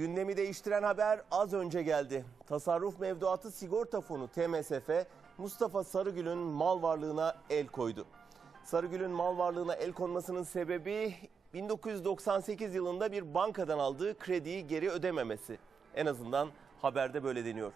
Gündemi değiştiren haber az önce geldi. Tasarruf Mevduatı Sigorta Fonu TMSF Mustafa Sarıgül'ün mal varlığına el koydu. Sarıgül'ün mal varlığına el konmasının sebebi 1998 yılında bir bankadan aldığı krediyi geri ödememesi. En azından haberde böyle deniyor.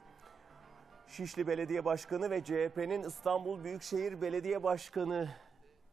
Şişli Belediye Başkanı ve CHP'nin İstanbul Büyükşehir Belediye Başkanı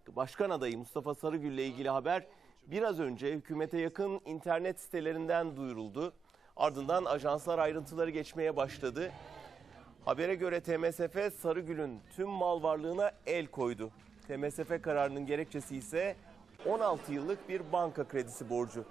Başkan adayı Mustafa Sarıgül ile ilgili haber biraz önce hükümete yakın internet sitelerinden duyuruldu. Ardından ajanslar ayrıntıları geçmeye başladı. Habere göre TMSF Sarıgül'ün tüm mal varlığına el koydu. TMSF kararının gerekçesi ise 16 yıllık bir banka kredisi borcu.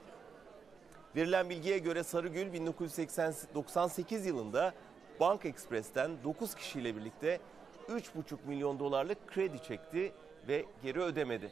Verilen bilgiye göre Sarıgül 1998 yılında Bank Express'ten 9 kişiyle birlikte 3,5 milyon dolarlık kredi çekti ve geri ödemedi.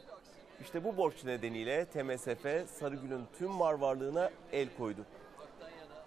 İşte bu borç nedeniyle TMSF Sarıgül'ün tüm mal varlığına el koydu.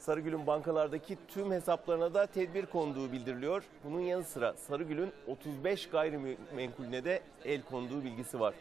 Sarıgül'ün bankalardaki tüm hesaplarına da tedbir konduğu bildiriliyor. Bunun yanı sıra Sarıgül'ün 35 gayrimenkulüne de el konduğu bilgisi var.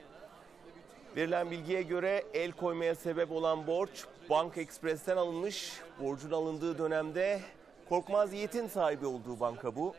Verilen bilgiye göre el koymaya sebep olan borç Bank Express'ten alınmış. Borcun alındığı dönemde Korkmaz Yiğit'in sahibi olduğu banka bu.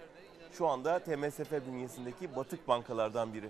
Şu anda TMSF bünyesindeki batık bankalardan biri.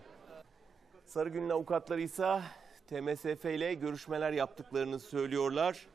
Sarıgül'ün avukatları ise TMSF ile görüşmeler yaptıklarını söylüyorlar.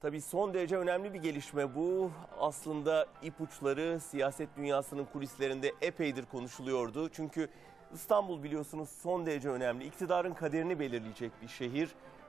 Tabii son derece önemli bir gelişme bu. Aslında ipuçları siyaset dünyasının kulislerinde epeydir konuşuluyordu. Çünkü İstanbul biliyorsunuz son derece önemli. İktidarın kaderini belirleyecek bir şehir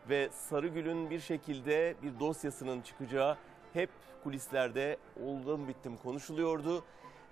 ve Sarıgül'ün bir şekilde bir dosyasının çıkacağı hep kulislerde oldum bittim konuşuluyordu.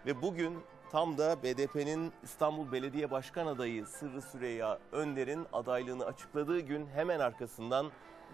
Ve bugün tam da BDP'nin İstanbul Belediye Başkan adayı Sırrı Süreyya Önder'in adaylığını açıkladığı gün hemen arkasından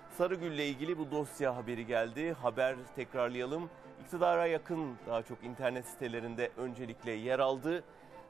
Sarıgül'le ilgili bu dosya haberi geldi. Haber tekrarlayalım. İktidara yakın daha çok internet sitelerinde öncelikle yer aldı.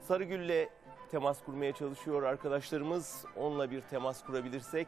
Sarıgül'le temas kurmaya çalışıyor arkadaşlarımız. Onunla bir temas kurabilirsek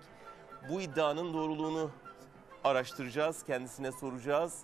bu iddianın doğruluğunu araştıracağız, kendisine soracağız.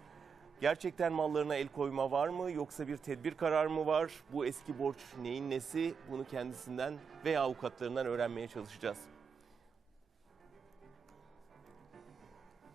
Gerçekten mallarına el koyma var mı yoksa bir tedbir kararı mı var? Bu eski borç neyin nesi? Bunu kendisinden veya avukatlarından öğrenmeye çalışacağız.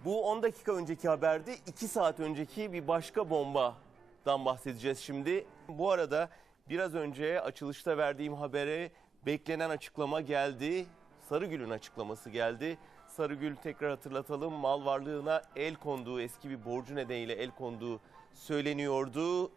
Bu 10 dakika önceki haberdi. 2 saat önceki bir başka bombadan bahsedeceğiz şimdi. Bu arada biraz önce açılışta verdiğim habere beklenen açıklama geldi. Sarıgül'ün açıklaması geldi. Sarıgül tekrar hatırlatalım mal varlığına el konduğu eski bir borcu nedeniyle el konduğu söyleniyordu.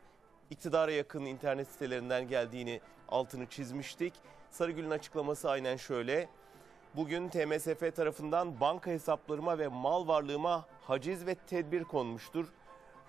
İktidara yakın internet sitelerinden geldiğini altını çizmiştik. Sarıgül'ün açıklaması aynen şöyle. Bugün TMSF tarafından banka hesaplarıma ve mal varlığıma haciz ve tedbir konmuştur.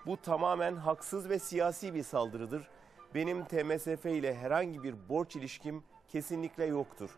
Bu tamamen haksız ve siyasi bir saldırıdır. Benim TMSF ile herhangi bir borç ilişkim kesinlikle yoktur.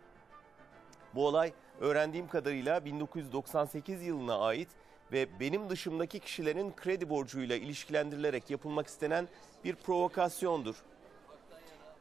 Bu olay öğrendiğim kadarıyla 1998 yılına ait ve benim dışımdaki kişilerin kredi borcuyla ilişkilendirilerek yapılmak istenen bir provokasyondur.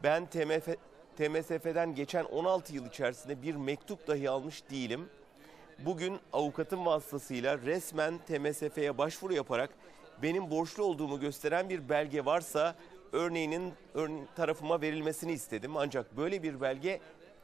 Ben TMF, TMSF'den geçen 16 yıl içerisinde bir mektup dahi almış değilim. Bugün avukatın vasıtasıyla resmen TMSF'ye başvuru yaparak benim borçlu olduğumu gösteren bir belge varsa örneğinin örne- tarafıma verilmesini istedim. Ancak böyle bir belge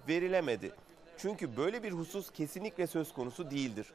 verilemedi. Çünkü böyle bir husus kesinlikle söz konusu değildir.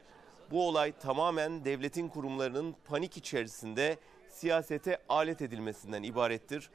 Bu olay tamamen devletin kurumlarının panik içerisinde siyasete alet edilmesinden ibarettir.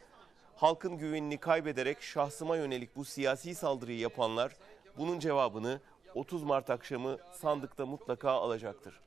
Halkın güvenini kaybederek şahsıma yönelik bu siyasi saldırıyı yapanlar bunun cevabını 30 Mart akşamı sandıkta mutlaka alacaktır.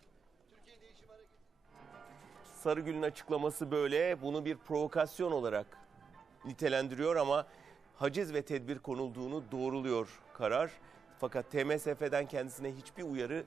Sarıgül'ün açıklaması böyle. Bunu bir provokasyon olarak nitelendiriyor ama haciz ve tedbir konulduğunu doğruluyor karar. Fakat TMSF'den kendisine hiçbir uyarı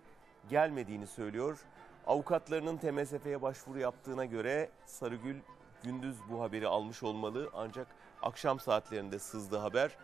gelmediğini söylüyor. Avukatlarının TMSF'ye başvuru yaptığına göre Sarıgül gündüz bu haberi almış olmalı ancak akşam saatlerinde sızdı haber.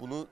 Bunu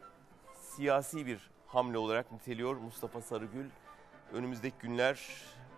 siyasi bir hamle olarak niteliyor Mustafa Sarıgül. Önümüzdeki günler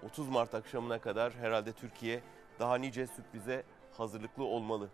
30 Mart akşamına kadar herhalde Türkiye daha nice sürprize hazırlıklı olmalı.